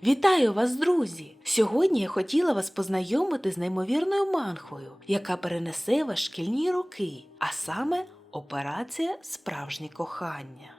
Вітаю вас, друзі! Сьогодні я хотіла вас познайомити з неймовірною манхвою, яка перенесе вас шкільні роки, а саме операція Справжнє кохання.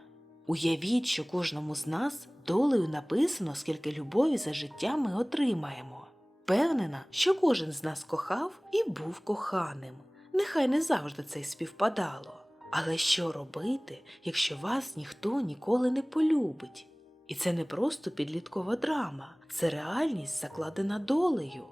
Уявіть, що кожному з нас долею написано, скільки любові за життя ми отримаємо. Впевнена, що кожен з нас кохав і був коханим. Нехай не завжди це й співпадало. Але що робити, якщо вас ніхто ніколи не полюбить? І це не просто підліткова драма, це реальність, закладена долею.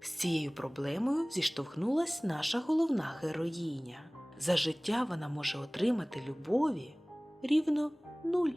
З цією проблемою зіштовхнулась наша головна героїня. За життя вона може отримати любові рівно нуль.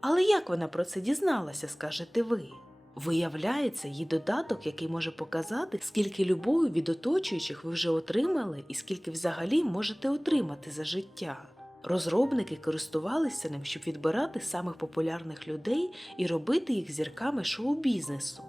Але як вона про це дізналася, скажете ви? Виявляється, її додаток, який може показати, скільки любові від оточуючих ви вже отримали і скільки взагалі можете отримати за життя. Розробники користувалися ним, щоб відбирати самих популярних людей і робити їх зірками шоу-бізнесу.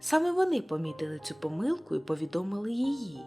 Саме вони помітили цю помилку і повідомили її.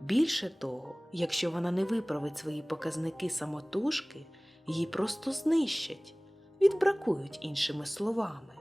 Більше того, якщо вона не виправить свої показники самотужки, її просто знищать, відбракують іншими словами.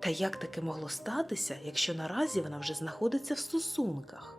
Та як таке могло статися, якщо наразі вона вже знаходиться в стосунках?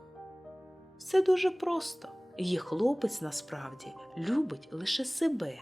Все дуже просто. Її хлопець насправді любить лише себе.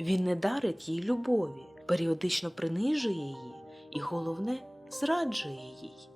Він не дарить їй любові, періодично принижує її і, головне, зраджує їй.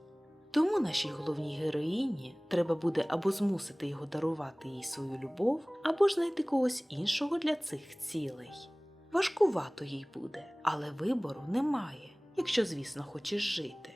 Тому нашій головній героїні треба буде або змусити його дарувати їй свою любов, або ж знайти когось іншого для цих цілей. Важкувато їй буде, але вибору немає, якщо, звісно, хочеш жити.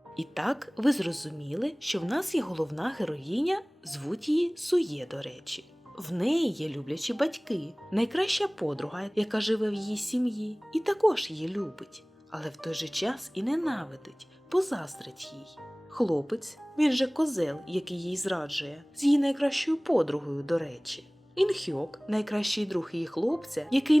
І так ви зрозуміли, що в нас є головна героїня, звуть її Сує, до речі. В неї є люблячі батьки, найкраща подруга, яка живе в її сім'ї, і також її любить, але в той же час і ненавидить, позаздрить їй. Хлопець, він же козел, який їй зраджує, з її найкращою подругою, до речі. Інхьок, найкращий друг її хлопця, який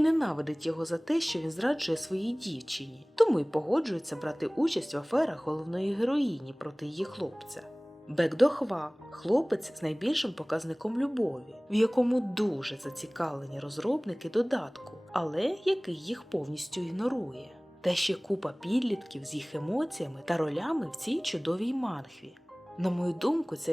ненавидить його за те, що він зраджує своїй дівчині, тому й погоджується брати участь в аферах головної героїні проти її хлопця. Бекдохва хлопець з найбільшим показником любові, в якому дуже зацікавлені розробники додатку, але який їх повністю ігнорує. Та ще купа підлітків з їх емоціями та ролями в цій чудовій манхві. На мою думку, ця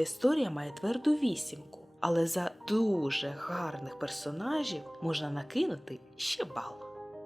історія має тверду вісімку, але за дуже гарних персонажів можна накинути ще бал.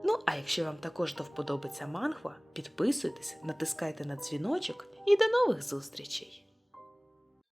Ну а якщо вам також до вподобиться манхва, підписуйтесь, натискайте на дзвіночок і до нових зустрічей!